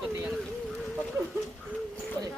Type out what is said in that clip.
Pati yan. Pati.